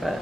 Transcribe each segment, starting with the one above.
but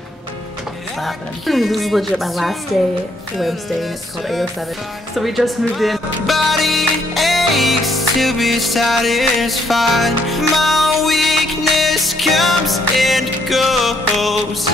it's happening. this is legit my last day where I'm staying. It's called 807. So we just moved in. Body aches to be satisfied. My weakness comes and goes.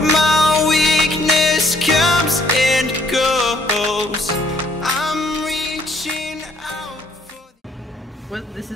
My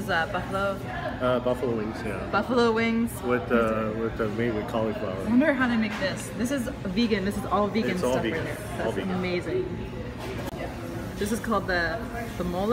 is uh, buffalo Uh, buffalo wings, yeah. buffalo wings. With uh, with uh, made with cauliflower. I wonder how they make this. This is vegan. This is all vegan It's all stuff vegan. right here. All That's vegan. amazing. This is called the the mole,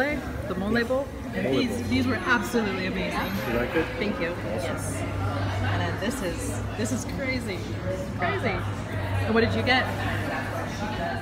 the mole bowl. And Mole these bowl. these were absolutely amazing. You like it? Thank you. Yes. And then this is this is crazy, crazy. And what did you get?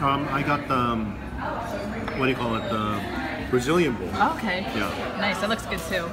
Um, I got the um, what do you call it? The Brazilian bowl. Oh, okay. Yeah. Nice. That looks good too.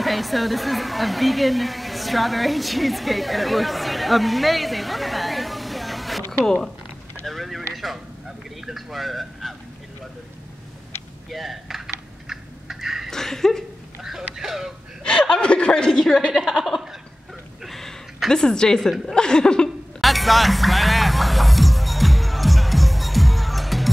Okay, so this is a vegan strawberry cheesecake, and it looks amazing. Look at that. Cool. They're really, really strong. I'm gonna eat them tomorrow out in London. Yeah. oh no. I'm recording you right now. This is Jason. That's us,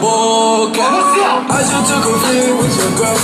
Your boca. I just took a flick with your girl.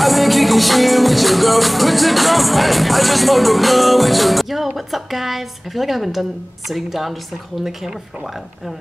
I've been kicking shit with your girl. With your girl. I just smoked a blunt with your Yo, what's up, guys? I feel like I haven't done sitting down just like holding the camera for a while. I don't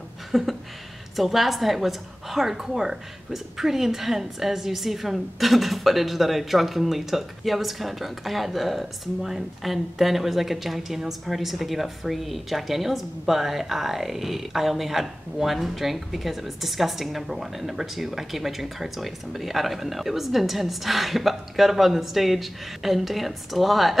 know. so last night was hardcore. It was pretty intense, as you see from the, the footage that I drunkenly took. Yeah, I was kind of drunk. I had uh, some wine, and then it was like a Jack Daniels party, so they gave out free Jack Daniels. But I I only had one drink because it was disgusting. Number one, and number two, I gave my drink cards away to somebody. I don't even know. It was an intense time. I got up on the stage and danced a lot.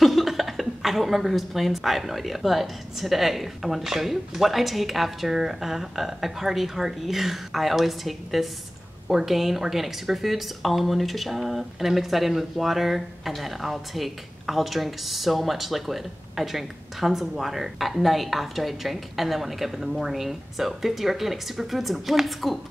I don't remember who's playing. I have no idea. But today, I wanted to show you what I take after uh, I party hardy. I always take this Orgain Organic Superfoods All-in-One Nutrition, and I mix that in with water, and then I'll take, I'll drink so much liquid. I drink tons of water at night after I drink, and then when I get up in the morning. So 50 organic superfoods in one scoop.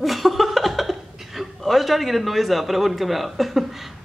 I was trying to get a noise out, but it wouldn't come out.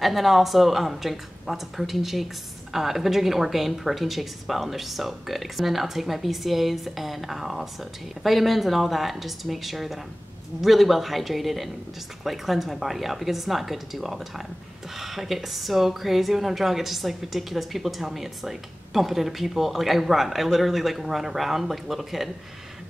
And then I also um, drink lots of protein shakes. Uh, I've been drinking Orgain protein shakes as well, and they're so good. And then I'll take my BCAAs, and I'll also take vitamins and all that, just to make sure that I'm really well hydrated and just like cleanse my body out because it's not good to do all the time. I get so crazy when I'm drunk. It's just like ridiculous. People tell me it's like bumping into people. Like I run. I literally like run around like a little kid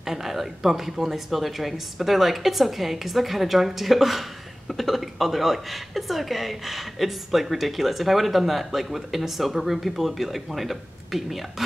and I like bump people and they spill their drinks. But they're like, it's okay because they're kind of drunk too. they're like, oh, they're like, it's okay. It's like ridiculous. If I would have done that like with in a sober room, people would be like wanting to beat me up.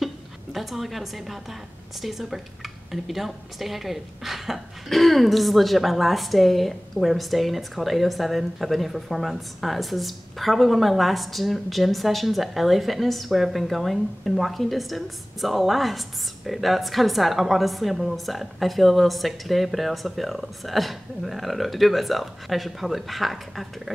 That's all I gotta say about that. Stay sober. And if you don't, stay hydrated. this is legit my last day where I'm staying. It's called 807. I've been here for four months. Uh, this is probably one of my last gym, gym sessions at LA Fitness where I've been going in walking distance. It's all lasts. It's kind of sad. I'm honestly, I'm a little sad. I feel a little sick today, but I also feel a little sad. And I don't know what to do myself. I should probably pack after I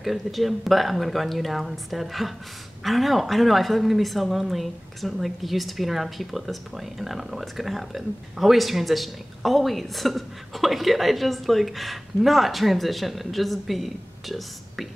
go to the gym, but I'm gonna go on you now instead. I don't know. I don't know. I feel like I'm gonna be so lonely because I'm like used to being around people at this point, and I don't know what's gonna happen. Always transitioning. Always. Why can't I just like not transition and just be, just be?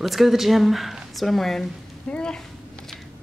Let's go to the gym. That's what I'm wearing.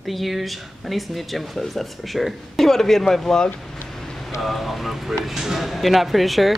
The huge. I need some new gym clothes. That's for sure. You want to be in my vlog? Uh, I'm not pretty sure. You're not pretty sure.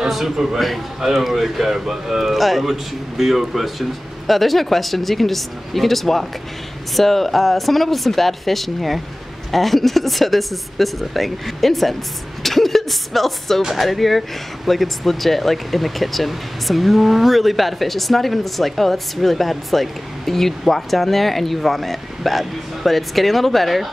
I'm super vague. I don't really care, but uh, Uh, what would be your questions? Oh, there's no questions. You can just you can just walk. So uh, someone opened some bad fish in here, and so this is this is a thing. Incense. it smells so bad in here, like it's legit. Like in the kitchen, some really bad fish. It's not even just like oh that's really bad. It's like you walk down there and you vomit bad. But it's getting a little better.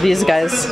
These guys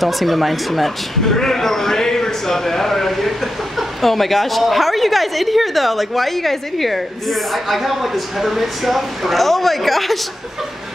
don't seem to mind too much. Oh my gosh. How are you guys in here though? Like why are you guys in here? Dude, I, I have like this peppermint stuff. Oh my my gosh.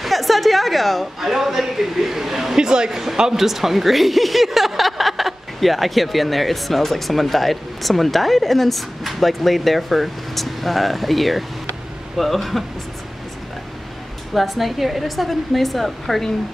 Yeah, Santiago. I don't think you can beat me now. He's like, I'm just hungry. yeah, I can't be in there. It smells like someone died. Someone died and then like laid there for uh, a year. Whoa, this is, this is bad. Last night here, 807, nice uh, parting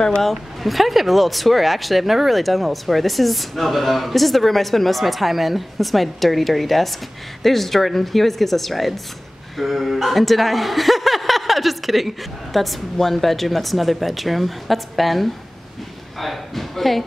farewell. I'm kind of giving a little tour actually. I've never really done a little tour. This is No, but um, this is the room I spend most of my time in. This is my dirty, dirty desk. There's Jordan. He always gives us rides. And did I? I'm just kidding. That's one bedroom. That's another bedroom. That's Ben. Hi. Hey,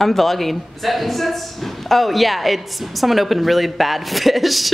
I'm vlogging. Is that incense? Oh yeah, it's someone opened really bad fish,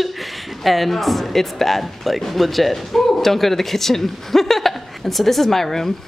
and it's bad, like legit. Don't go to the kitchen. and so this is my room.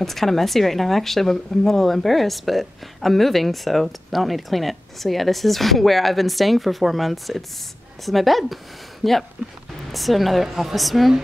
It's kind of messy right now. Actually, I'm, I'm a little embarrassed, but I'm moving, so I don't need to clean it. So yeah, this is where I've been staying for four months. It's this is my bed. Yep. This is another office room.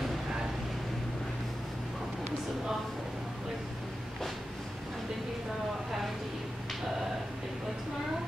I'm thinking about having to eat uh, eggplant tomorrow.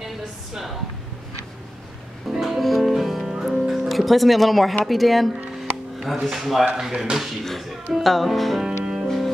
And the smell. Can we play something a little more happy, Dan? No, this is my I'm gonna miss you music. Oh.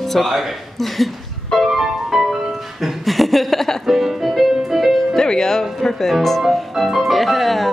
So Oh, okay. there we go. Perfect. Yeah.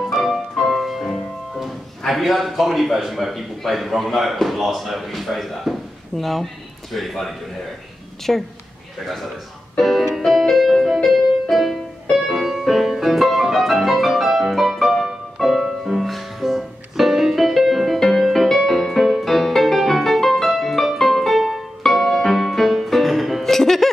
Have you heard the comedy version where people play the wrong note or the last note of you phrase that? No. It's really funny, you hear it? Sure. Check out this.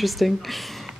Interesting.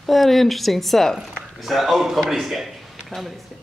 Very interesting. So, It's an old comedy sketch. comedy sketch.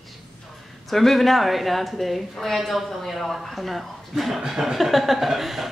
So we're moving out right now today. Oh my god, don't film me at all. I'm not.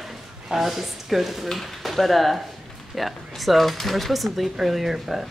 I'll just go to the room. But uh, yeah. So we're supposed to leave earlier, but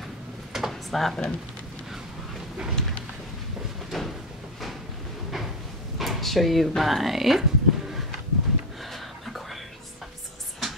it's not happening. Show you my my quarters. I'm so sad.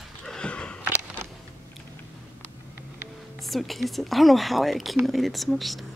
Suitcases. I don't know how I accumulated so much stuff.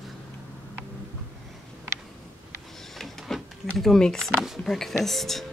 I'm gonna go make some breakfast.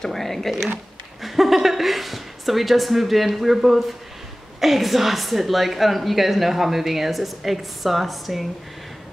Don't worry, I didn't get you. so we just moved in. We were both exhausted. Like, I don't, you guys know how moving is. It's exhausting.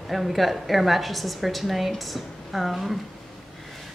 And we got air mattresses for tonight. Um,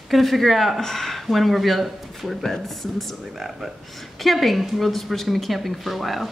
gonna figure out when we'll be able to afford beds and stuff like that. But camping, we're just, we're just gonna be camping for a while.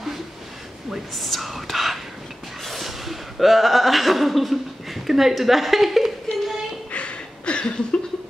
like, so tired. Ah. Good night today. Good night.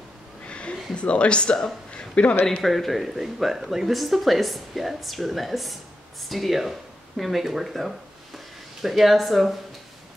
This is all our stuff. We don't have any furniture or anything, but like this is the place. Yeah, it's really nice. Studio. I'm gonna make it work though. But yeah, so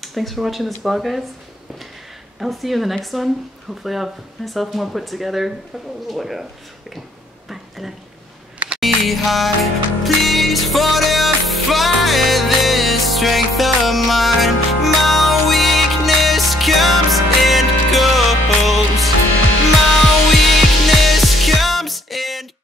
thanks for watching this vlog, guys. I'll see you in the next one. Hopefully I'll have myself more put together. Okay, bye, I love you. Please